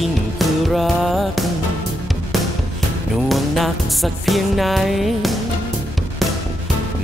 ยิ่งคือรักหน่วงหนักสักเพียงไหน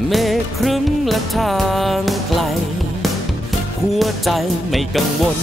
เมฆครึ้มและทางไกล หัวใจไม่กังวล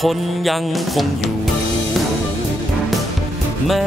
คนยังคงอยู่ แม้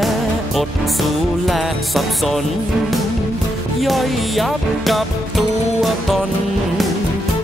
อดสู้และสับสน ย่อยยับกับตัวตน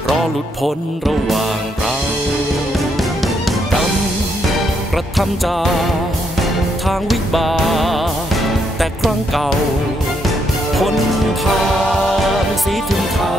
รอหลุดพ้นระหว่างเรา ระทำจา ทางวิบาก แต่ครั้งเก่าคนทางสีถึงทาง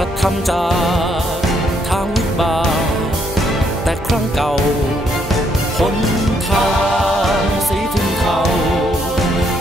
ระทำจากทางวิบากแต่ครั้งเก่าพ้นทางสีถึงเทา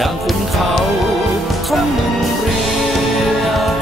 ดังคุณเขาทำมึนเรียน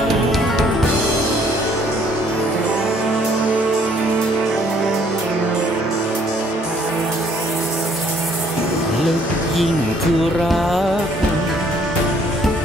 ลึกยิ่งคือรัก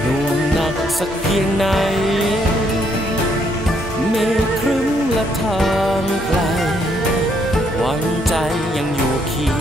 หน่วงหนักสักเพียงไหน เมฆครึ้มและทางไกลหวังใจยังอยู่เคียง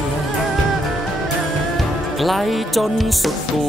ไกลจนสุดกู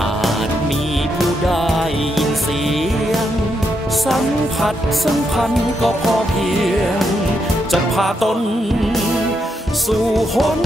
อาจมีผู้ได้ยินเสียง สัมผัสสัมพันธ์ก็พอเพียง จะพาตนสู่หน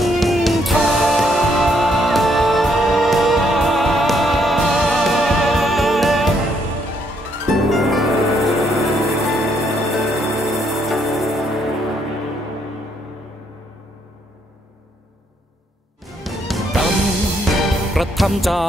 ระทำจา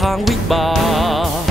ทางวิบาก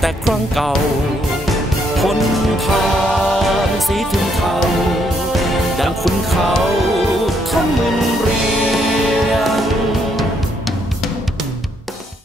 แต่ครั้งเก่าพ้นทางสีถึงเทาดังคุณเขาทำมึนเรี